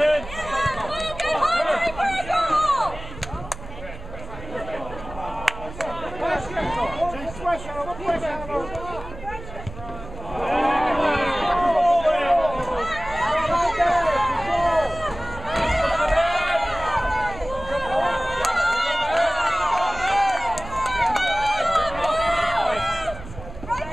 Evans!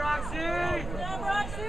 Roxy! Down, Roxy!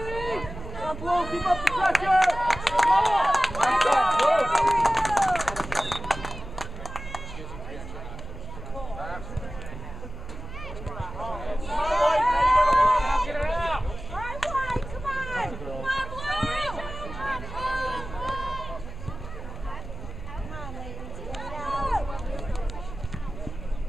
Down, keep up the pressure!